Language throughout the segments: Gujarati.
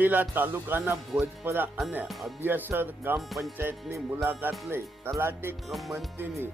ચોટીલા તાલુકાના ભોજપરા અને અભ્યાસર ગ્રામ પંચાયતની મુલાકાત લઈ તલાટી ક્રમ મંત્રીની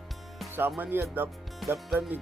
સામાન્ય દફ- દફતરની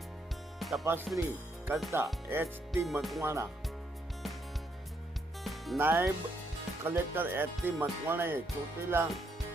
તપાસણી કરતા એચ ટી મકવાણા, નાયબ કલેક્ટર એચ ટી મકવાણાએ ચોટીલા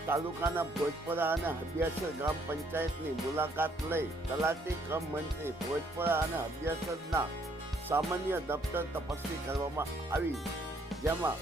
તાલુકાના ભોજપરા અને અભ્યાસર ગ્રામ પંચાયતની મુલાકાત લઈ તલાટી ક્રમ મંત્રી ભોજપરા અને અભ્યાસરના સામાન્ય દફતર તપાસણી કરવામાં આવી, જેમાં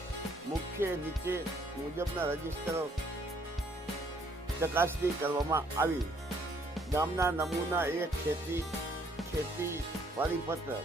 મુખ્ય નીચે મુજબના રજીસ્ટરો ચકાસણી કરવામાં આવી. ગામના નમૂના એક ખેતી ખેતી પરિપત્ર.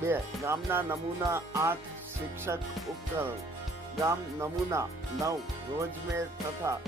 બે, ગામના નમૂના આઠ શિક્ષક ઉપકરણ. ગામ નમૂના નવ રોજમેર તથા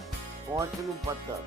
પહોંચનું પત્ર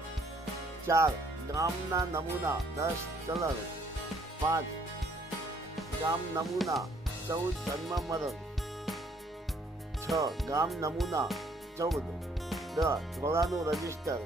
ચાર, ગામના નમૂના દસ ચલણ. પાંચ, ગામ નમૂના ચૌદ જન્મ મરણ ગામ નમૂના, ચૌદ. દ ધોળાનું રજિસ્ટર.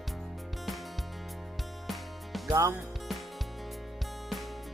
ગામ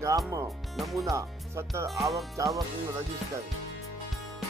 ગામ નમૂના સત્તર આવક જાવકનું રજિસ્ટર.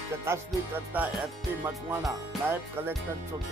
ચકાસણી કરતા એસટી મકવાણા, નાયબ કલેક્ટર ચોટી